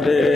আমাদের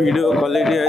কেমন কি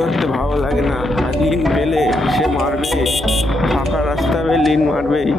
মারতে ভালো লাগে না। লিন পেলে সে মারবে, ফাঁকা রাস্তা লিন মারবেই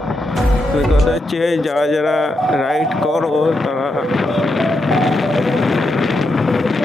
কথা হচ্ছে যারা যারা রাইড করো তারা।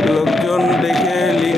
লোকজন দেখে লিন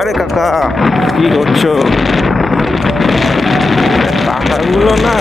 আরে কাকা কি করছো কাকাগুলো না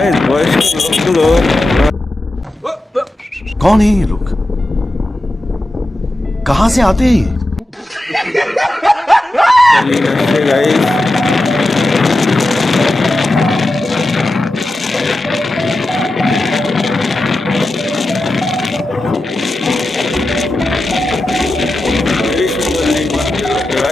এই বয়স্ক লোকগুলো कौन है ये लोग कहां से आते हैं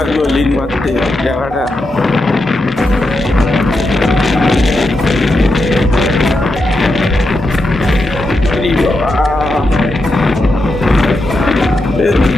লাগল লিন মারতে জায়গাটা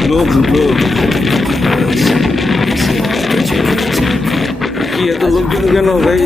লোক লোক কি এত লোকজন কেন ভাই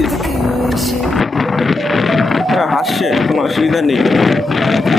হাসছে কোনো অসুবিধা নেই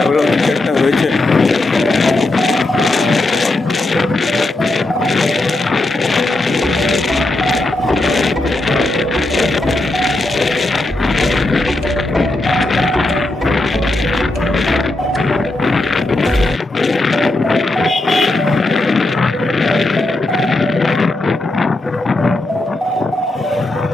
ওরকম কিছু একটা হয়েছে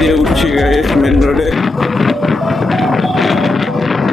দিয়ে উঠছি গায়ে মেন রোডে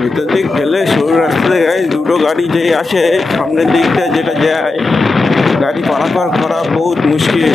ভিতর দিক গেলে সরু রাস্তাতে গাইস দুটো গাড়ি যে আসে, সামনের দিকটা যেটা যায়, গাড়ি পারাপার করা বহুত মুশকিল।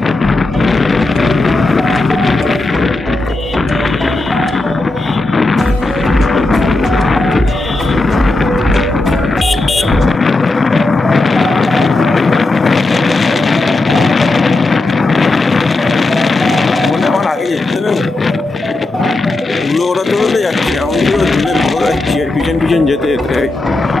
पिजन पिजन जेते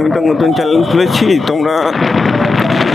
আমি তো নতুন চ্যানেল খুলেছি, তোমরা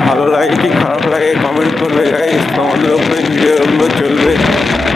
ভালো লাগে কি খারাপ লাগে কমেন্ট করবে গাইজ তোমাদের উপরে ভিডিওগুলো চলবে।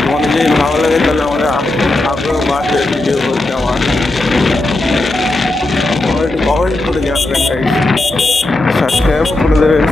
তোমাদের যদি ভালো লাগে তাহলে আমাদের আগ্রহ বাড়বে ভিডিও করতে আমার। একটু কমেন্ট করে জানাবেন গাইজ সাবস্ক্রাইব করে দেবেন।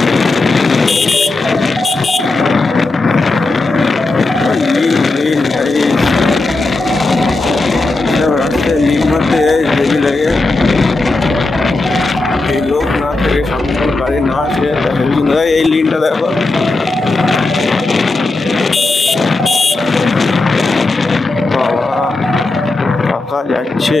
যাচ্ছে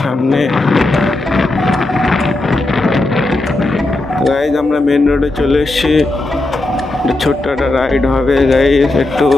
সামনে। গাইজ আমরা মেন রোডে চলে এসেছি। ছোট্ট একটা রাইড হবে গাইজ একটু।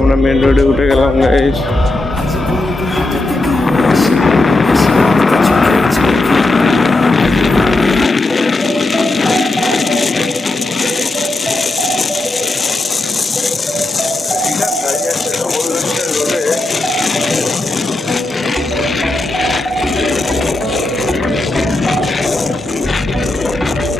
আমরা মেন রোডে উঠে গেলাম গাইজ